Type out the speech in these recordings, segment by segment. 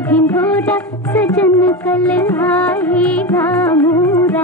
ढिंढोरा। सजन कल आएगा मोरा।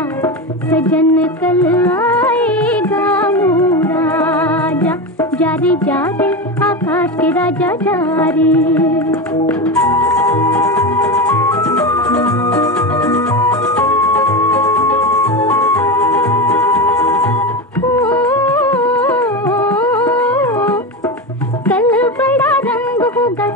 सजन कल आएगा मोरा जा रे जा रे आकाश के राजा जा रे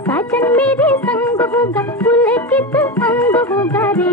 साजन मेरे संग होगा पुलकित अंग होगा रे।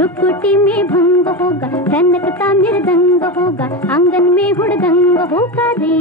रुकुटी में भंग होगा रनकता मृदंग होगा, आँगन में हुड़दंग होगा रे।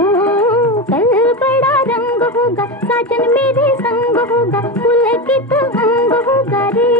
ओ, कल बड़ा रंग होगा, साजन मेरे संग होगा पुलकित अंग होगा रे।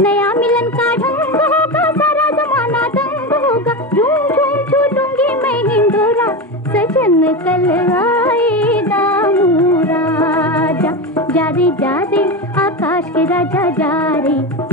नया मिलन का ढंग होगा, सारा जमाना दंग होगा, झूम झूम छूटूँगी मैं हिंदोरा सजन कल आएगा मूरा जा रे जा रे, आकाश के राजा जा रे।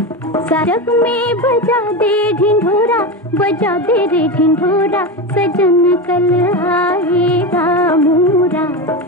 सरग में बजा दे ढिंढोरा, बजा दे रे ढिंढोरा, सजन कल आएगा मूरा।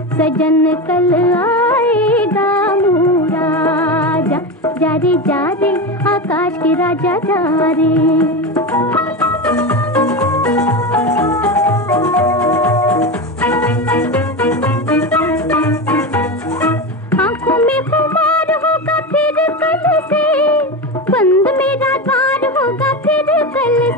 सजन कल आएगा मूरा। जा जा रे जा रे, आकाश के राजा जा रे।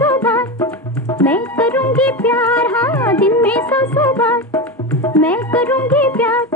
सौ बार मैं करूँगी प्यार हाँ दिन में सौ सौ बार मैं करूँगी प्यार,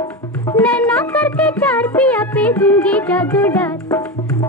नैना करके चार पिया पे दूँगी जादू डार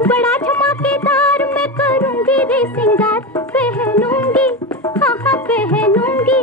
बड़ा धमाकेदार मैं करूँगी रे सिंगार। पहनूँगी हाँ हाँ पहनूँगी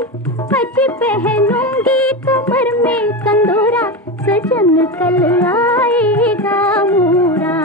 अच्छी पहनूँगी कमर में कंदोरा। सजन कल आएगा मोरा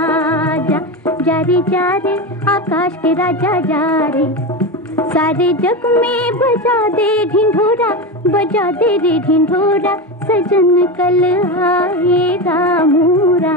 जा जा रे जा रे, आकाश के राजा, जा रे। सारे जग में बजा दे ढिंढोरा, बजा दे रे ढिंढोरा, सजन कल आएगा मोरा।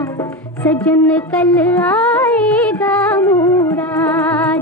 सजन कल आएगा मोरा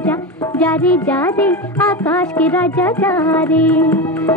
जा जा रे जा रे, आकाश के राजा जा रे,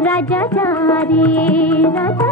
राजा जा रे, राजा